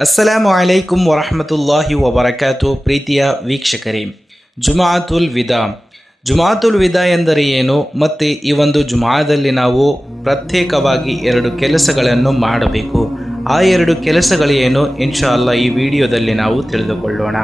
ಅಸ್ಸಲಾಮು ಅಲೈಕುಂ ವರಹಮತುಲ್ಲಾಹಿ ವಬರಕಾತು ಪ್ರೀತಿಯ ವೀಕ್ಷಕರೇ. ಜುಮಾತುಲ್ ವಿದಾ. ಜುಮಾತುಲ್ ವಿದಾ ಎಂದರೆ ಏನು? ಮತ್ತು ಈ ಒಂದು ಜುಮಾದಲ್ಲಿ ನಾವು ಪ್ರತ್ಯೇಕವಾಗಿ ಎರಡು ಕೆಲಸಗಳನ್ನು ಮಾಡಬೇಕು. ಆ ಎರಡು ಕೆಲಸಗಳೇನು ಇನ್ಶಾ ಅಲ್ಲ ಈ ವಿಡಿಯೋದಲ್ಲಿ ನಾವು ತಿಳಿದುಕೊಳ್ಳೋಣ.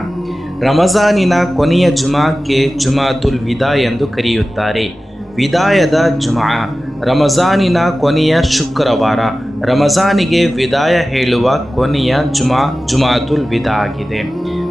ರಮಜಾನಿನ ಕೊನೆಯ ಜುಮಾಕ್ಕೆ ಜುಮಾತುಲ್ ವಿದಾ ಎಂದು ಕರೆಯುತ್ತಾರೆ. ವಿದಾಯದ ಜುಮಾ. ರಮಜಾನಿನ ಕೊನೆಯ ಶುಕ್ರವಾರ. ರಮಜಾನಿಗೆ ವಿದಾಯ ಹೇಳುವ ಕೊನೆಯ ಜುಮಾ, ಜುಮಾತುಲ್ ವಿದಾ ಆಗಿದೆ.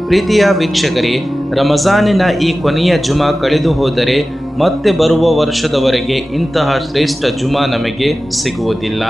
ಪ್ರೀತಿಯ ವೀಕ್ಷಕರೇ, ರಮಜಾನಿನ ಈ ಕೊನೆಯ ಜುಮಾ ಕಳೆದು ಹೋದರೆ ಮತ್ತೆ ಬರುವ ವರ್ಷದವರೆಗೆ ಇಂತಹ ಶ್ರೇಷ್ಠ ಜುಮಾ ನಮಗೆ ಸಿಗುವುದಿಲ್ಲ.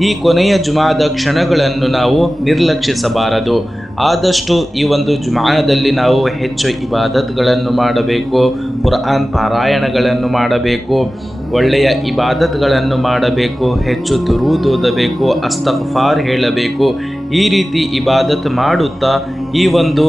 ಈ ಕೊನೆಯ ಜುಮಾದ ಕ್ಷಣಗಳನ್ನು ನಾವು ನಿರ್ಲಕ್ಷಿಸಬಾರದು. ಆದಷ್ಟು ಈ ಒಂದು ಜುಮಾದಲ್ಲಿ ನಾವು ಹೆಚ್ಚು ಇಬಾದತ್ಗಳನ್ನು ಮಾಡಬೇಕು ಕುರಾನ್ ಪಾರಾಯಣಗಳನ್ನು ಮಾಡಬೇಕು, ಒಳ್ಳೆಯ ಇಬಾದತ್ಗಳನ್ನು ಮಾಡಬೇಕು, ಹೆಚ್ಚು ದುರೂದ್ ಓದಬೇಕು ಅಸ್ತಫಾರ್ ಹೇಳಬೇಕು, ಈ ರೀತಿ ಇಬಾದತ್ ಮಾಡುತ್ತಾ ಈ ಒಂದು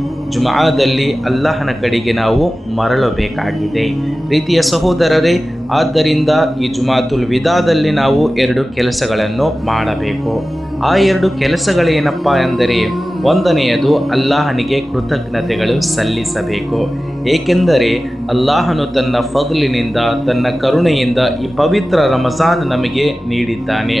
ಜುಮಾದಲ್ಲಿ ಅಲ್ಲಾಹನ ಕಡೆಗೆ ನಾವು ಮರಳಬೇಕಾಗಿದೆ. ರೀತಿಯ ಸಹೋದರರೇ ಆದ್ದರಿಂದ ಈ ಜುಮಾತುಲ್ ವಿದಾದಲ್ಲಿ ನಾವು ಎರಡು ಕೆಲಸಗಳನ್ನು ಮಾಡಬೇಕು. ಆ ಎರಡು ಕೆಲಸಗಳೇನಪ್ಪ ಎಂದರೆ, ಒಂದನೆಯದು ಅಲ್ಲಾಹನಿಗೆ ಕೃತಜ್ಞತೆಗಳು ಸಲ್ಲಿಸಬೇಕು. ಏಕೆಂದರೆ, ಅಲ್ಲಾಹನು ತನ್ನ ಫದ್ಲಿನಿಂದ, ತನ್ನ ಕರುಣೆಯಿಂದ ಈ ಪವಿತ್ರ ರಮಜಾನ್ ನಮಗೆ ನೀಡಿದ್ದಾನೆ.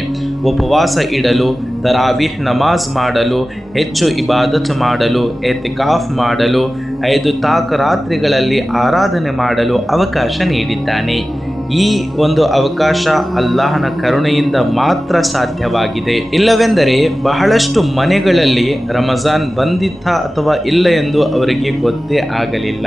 ಉಪವಾಸ ಇಡಲು, ತರಾವಿಹ್ ನಮಾಜ್ ಮಾಡಲು, ಹೆಚ್ಚು ಇಬಾದತ್ ಮಾಡಲು, ಎತಿಕಾಫ್ ಮಾಡಲು ಐದು ತಾಕ ರಾತ್ರಿಗಳಲ್ಲಿ ಆರಾಧನೆ ಮಾಡಲು ಅವಕಾಶ ನೀಡಿದ್ದಾನೆ. ಈ ಒಂದು ಅವಕಾಶ ಅಲ್ಲಾಹನ ಕರುಣೆಯಿಂದ ಮಾತ್ರ ಸಾಧ್ಯವಾಗಿದೆ. ಇಲ್ಲವೆಂದರೆ ಬಹಳಷ್ಟು ಮನೆಗಳಲ್ಲಿ ರಮಜಾನ್ ಬಂದಿತ್ತ ಅಥವಾ ಇಲ್ಲ ಎಂದು ಅವರಿಗೆ ಗೊತ್ತೇ ಆಗಲಿಲ್ಲ.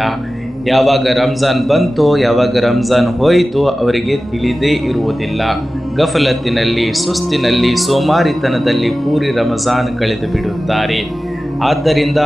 ಯಾವಾಗ ರಂಜಾನ್ ಬಂತೋ, ಯಾವಾಗ ರಂಜಾನ್ ಹೋಯಿತು ಅವರಿಗೆ ತಿಳಿದೇ ಇರುವುದಿಲ್ಲ. ಗಫಲತ್ತಿನಲ್ಲಿ, ಸುಸ್ತಿನಲ್ಲಿ, ಸೋಮಾರಿತನದಲ್ಲಿ ಪೂರಿ ರಮಜಾನ್ ಕಳೆದು ಬಿಡುತ್ತಾರೆ ಆದ್ದರಿಂದ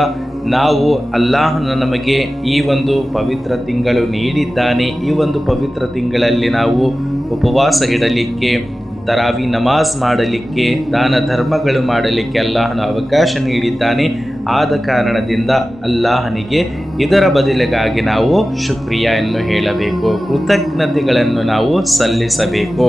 ನಾವು ಅಲ್ಲಾಹನು ನಮಗೆ ಈ ಒಂದು ಪವಿತ್ರ ತಿಂಗಳು ನೀಡಿದ್ದಾನೆ. ಈ ಒಂದು ಪವಿತ್ರ ತಿಂಗಳಲ್ಲಿ ನಾವು ಉಪವಾಸ ಇಡಲಿಕ್ಕೆ, ತರಾವಿ ನಮಾಜ್ ಮಾಡಲಿಕ್ಕೆ, ದಾನ ಧರ್ಮಗಳು ಮಾಡಲಿಕ್ಕೆ ಅಲ್ಲಾಹನು ಅವಕಾಶ ನೀಡಿದ್ದಾನೆ. ಆದ ಕಾರಣದಿಂದ ಅಲ್ಲಾಹನಿಗೆ ಇದರ ಬದಲಿಗಾಗಿ ನಾವು ಶುಕ್ರಿಯನ್ನು ಹೇಳಬೇಕು. ಕೃತಜ್ಞತೆಗಳನ್ನು ನಾವು ಸಲ್ಲಿಸಬೇಕು.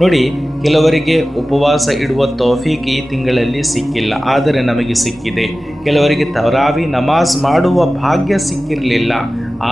ನೋಡಿ, ಕೆಲವರಿಗೆ ಉಪವಾಸ ಇಡುವ ತೌಫೀಕ್ ಈ ತಿಂಗಳಲ್ಲಿ ಸಿಕ್ಕಿಲ್ಲ, ಆದರೆ ನಮಗೆ ಸಿಕ್ಕಿದೆ. ಕೆಲವರಿಗೆ ತರಾವಿ ನಮಾಜ್ ಮಾಡುವ ಭಾಗ್ಯ ಸಿಕ್ಕಿರಲಿಲ್ಲ,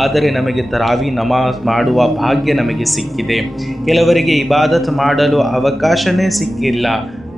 ಆದರೆ ನಮಗೆ ತರಾವಿ ನಮಾಜ್ ಮಾಡುವ ಭಾಗ್ಯ ನಮಗೆ ಸಿಕ್ಕಿದೆ. ಕೆಲವರಿಗೆ ಇಬಾದತ್ ಮಾಡಲು ಅವಕಾಶನೇ ಸಿಕ್ಕಿಲ್ಲ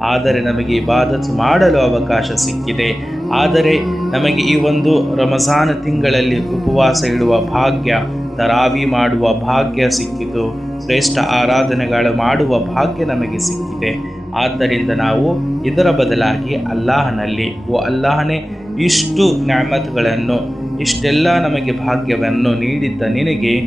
ಆದರೆ ನಮಗೆ ಇಬಾದತ್ ಮಾಡಲು ಅವಕಾಶ ಸಿಕ್ಕಿದೆ. ಆದರೆ ನಮಗೆ ಈ ಒಂದು ರಮಜಾನ್ ತಿಂಗಳಲ್ಲಿ ಉಪವಾಸ ಇಡುವ ಭಾಗ್ಯ, ತರಾವಿ ಮಾಡುವ ಭಾಗ್ಯ ಸಿಕ್ಕಿತು. ಶ್ರೇಷ್ಠ ಆರಾಧನೆಗಳು ಮಾಡುವ ಭಾಗ್ಯ ನಮಗೆ ಸಿಕ್ಕಿದೆ. ಆದ್ದರಿಂದ ನಾವು ಇದರ ಬದಲಾಗಿ ಅಲ್ಲಾಹನಲ್ಲಿ, ಓ ಅಲ್ಲಾಹನೇ, ಇಷ್ಟು ನ್ಯಾಮತ್ಗಳನ್ನು ಇಷ್ಟೆಲ್ಲ ನಮಗೆ ಭಾಗ್ಯವನ್ನು ನೀಡಿದ್ದ ನಿನಗೆ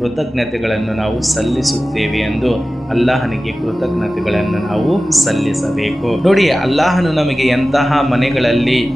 ಕೃತಜ್ಞತೆಗಳನ್ನು ನಾವು ಸಲ್ಲಿಸುತ್ತೇವೆ ಎಂದು ಅಲ್ಲಾಹನಿಗೆ ಕೃತಜ್ಞತೆಗಳನ್ನು ನಾವು ಸಲ್ಲಿಸಬೇಕು. ನೋಡಿ, ಅಲ್ಲಾಹನು ನಮಗೆ ಎಂತಹ ಮನೆಗಳಲ್ಲಿ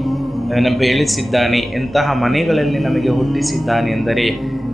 ಬೆಳೆಸಿದ್ದಾನೆ, ಎಂತಹ ಮನೆಗಳಲ್ಲಿ ನಮಗೆ ಹುಟ್ಟಿಸಿದ್ದಾನೆ ಎಂದರೆ,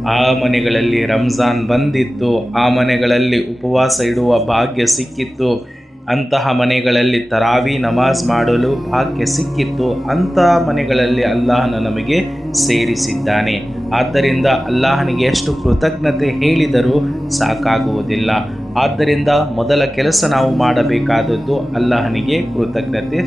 ಆ ಮನೆಗಳಲ್ಲಿ ರಂಜಾನ್ ಬಂದಿತ್ತು, ಆ ಮನೆಗಳಲ್ಲಿ ಉಪವಾಸ ಇಡುವ ಭಾಗ್ಯ ಸಿಕ್ಕಿತ್ತು ಅಂತಹ ಮನೆಗಳಲ್ಲಿ ತರಾವಿ ನಮಾಜ್ ಮಾಡಲು ಭಾಗ್ಯ ಸಿಕ್ಕಿತ್ತು. ಅಂತಹ ಮನೆಗಳಲ್ಲಿ ಅಲ್ಲಾಹನ ನಮಗೆ ಸೇರಿಸಿದ್ದಾನೆ. ಆದ್ದರಿಂದ ಅಲ್ಲಾಹನಿಗೆ ಎಷ್ಟು ಕೃತಜ್ಞತೆ ಹೇಳಿದರೂ ಸಾಕಾಗುವುದಿಲ್ಲ. ಆದ್ದರಿಂದ ಮೊದಲ ಕೆಲಸ ನಾವು ಮಾಡಬೇಕಾದದ್ದು ಅಲ್ಲಾಹನಿಗೆ ಕೃತಜ್ಞತೆ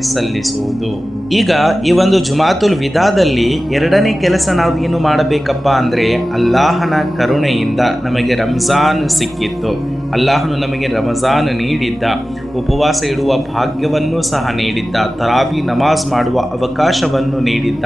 ಸಲ್ಲಿಸುವುದು. ಈಗ ಈ ಒಂದು ಜುಮಾತುಲ್ ವಿದಾದಲ್ಲಿ ಎರಡನೇ ಕೆಲಸ ನಾವು ಏನು ಮಾಡಬೇಕಪ್ಪ ಅಂದರೆ ಅಲ್ಲಾಹನ ಕರುಣೆಯಿಂದ ನಮಗೆ ರಂಜಾನ್ ಸಿಕ್ಕಿತ್ತು. ಅಲ್ಲಾಹನು ನಮಗೆ ರಮಜಾನ್ ನೀಡಿದ್ದ, ಉಪವಾಸ ಇಡುವ ಭಾಗ್ಯವನ್ನು ಸಹ ನೀಡಿದ್ದ ತರಾಬಿ ನಮಾಜ್ ಮಾಡುವ ಅವಕಾಶವನ್ನು ನೀಡಿದ್ದ.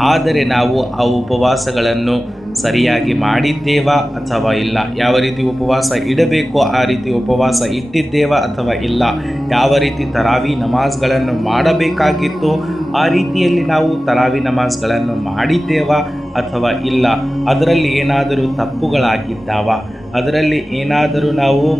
ಆದರೆ ನಾವು ಆ ಉಪವಾಸಗಳನ್ನು ಸರಿಯಾಗಿ ಮಾಡಿದ್ದೇವಾ ಅಥವಾ ಇಲ್ಲ? ಯಾವ ರೀತಿ ಉಪವಾಸ ಇಡಬೇಕೋ ಆ ರೀತಿ ಉಪವಾಸ ಇಟ್ಟಿದ್ದೇವಾ ಅಥವಾ ಇಲ್ಲ? ಯಾವ ರೀತಿ ತರಾವಿ ನಮಾಜ್ಗಳನ್ನು ಮಾಡಬೇಕಾಗಿತ್ತು ಆ ರೀತಿಯಲ್ಲಿ ನಾವು ತರಾವಿ ನಮಾಜ್ಗಳನ್ನು ಮಾಡಿದ್ದೇವಾ ಅಥವಾ ಇಲ್ಲ? ಅದರಲ್ಲಿ ಏನಾದರೂ ತಪ್ಪುಗಳಾಗಿದ್ದಾವ? ಅದರಲ್ಲಿ ಏನಾದರೂ ನಾವು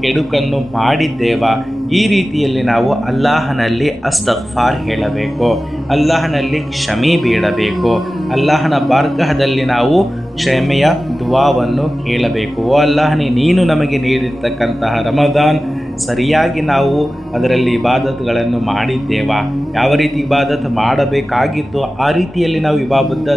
ಕೆಡುಕನ್ನು ಮಾಡಿದ್ದೇವಾ? ಈ ರೀತಿಯಲ್ಲಿ ನಾವು ಅಲ್ಲಾಹನಲ್ಲಿ ಅಸ್ತಫಾರ್ ಹೇಳಬೇಕು, ಅಲ್ಲಾಹನಲ್ಲಿ ಕ್ಷಮೆ ಬೀಳಬೇಕು ಅಲ್ಲಾಹನ ಬಾರ್ಗಹದಲ್ಲಿ ನಾವು ಕ್ಷಮೆಯ ದುವಾವನ್ನು ಕೇಳಬೇಕು. ಓ ಅಲ್ಲಾಹನೇ, ನೀನು ನಮಗೆ ನೀಡಿರ್ತಕ್ಕಂತಹ ರಮದಾನ್ ಸರಿಯಾಗಿ ನಾವು ಅದರಲ್ಲಿ ಇಬಾದತ್ಗಳನ್ನು ಮಾಡಿದ್ದೇವಾ? ಯಾವ ರೀತಿ ಇಬಾದತ್ ಮಾಡಬೇಕಾಗಿತ್ತು ಆ ರೀತಿಯಲ್ಲಿ ನಾವು ಇಬಾಬದ್ದ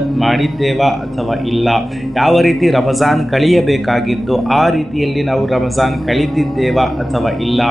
ಮಾಡಿದ್ದೇವಾ ಅಥವಾ ಇಲ್ಲ? ಯಾವ ರೀತಿ ರಮಜಾನ್ ಕಳೆಯಬೇಕಾಗಿತ್ತು ಆ ರೀತಿಯಲ್ಲಿ ನಾವು ರಮಜಾನ್ ಕಳೀತಿದ್ದೇವಾ ಅಥವಾ ಇಲ್ಲ?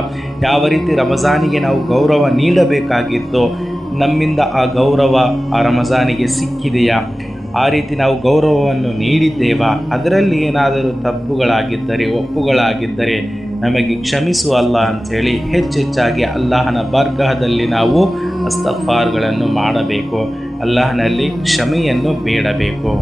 ಯಾವ ರೀತಿ ರಮಜಾನಿಗೆ ನಾವು ಗೌರವ ನೀಡಬೇಕಾಗಿತ್ತು? ನಮ್ಮಿಂದ ಆ ಗೌರವ ಆ ರಮಜಾನಿಗೆ ಸಿಕ್ಕಿದೆಯಾ? ಆ ರೀತಿ ನಾವು ಗೌರವವನ್ನು ನೀಡಿದ್ದೇವಾ? ಅದರಲ್ಲಿ ಏನಾದರೂ ತಪ್ಪುಗಳಾಗಿದ್ದರೆ, ಒಪ್ಪುಗಳಾಗಿದ್ದರೆ ನಮಗೆ ಕ್ಷಮಿಸು ಅಲ್ಲ ಅಂಥೇಳಿ ಹೆಚ್ಚೆಚ್ಚಾಗಿ ಅಲ್ಲಾಹನ ಬರ್ಗಹದಲ್ಲಿ ನಾವು ಅಸ್ತಫಾರ್ಗಳನ್ನು ಮಾಡಬೇಕು. ಅಲ್ಲಾಹನಲ್ಲಿ ಕ್ಷಮೆಯನ್ನು ಬೇಡಬೇಕು.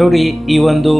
ನೋಡಿ, ಈ ಒಂದು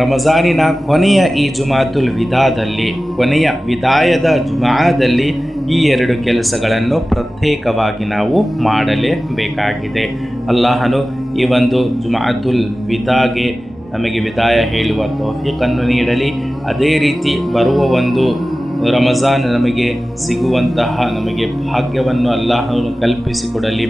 ರಮಜಾನಿನ ಕೊನೆಯ ಈ ಜುಮಾತುಲ್ ವಿದಾದಲ್ಲಿ, ಕೊನೆಯ ವಿದಾಯದ ಜುಮಾದಲ್ಲಿ ಈ ಎರಡು ಕೆಲಸಗಳನ್ನು ಪ್ರತ್ಯೇಕವಾಗಿ ನಾವು ಮಾಡಲೇಬೇಕಾಗಿದೆ. ಅಲ್ಲಾಹನು ಈ ಒಂದು ಜುಮಾತುಲ್ ವಿದಾಗೆ ನಮಗೆ ವಿದಾಯ ಹೇಳುವ ತೌಫೀಕನ್ನು ನೀಡಲಿ. ಅದೇ ರೀತಿ ಬರುವ ಒಂದು ರಮಜಾನ್ ನಮಗೆ ಸಿಗುವಂತಹ ನಮಗೆ ಭಾಗ್ಯವನ್ನು ಅಲ್ಲಾಹನು ಕಲ್ಪಿಸಿಕೊಡಲಿ.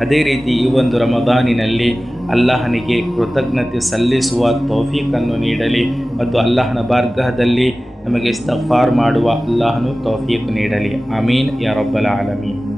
ಅದೇ ರೀತಿ ಈ ಒಂದು ರಮದಾನಿನಲ್ಲಿ ಅಲ್ಲಾಹನಿಗೆ ಕೃತಜ್ಞತೆ ಸಲ್ಲಿಸುವ ತೌಫೀಕನ್ನು ನೀಡಲಿ. ಮತ್ತು ಅಲ್ಲಾಹನ ಬಾರ್ಗಹದಲ್ಲಿ ನಮಗೆ ಇಸ್ತಫಾರ್ ಮಾಡುವ ಅಲ್ಲಾಹನು ತೌಫೀಕ್ ನೀಡಲಿ. ಅಮೀನ್ ಯಾರೊಬ್ಬಲ ರಬ್ಬಲ್ ಆಲಮೀನ್.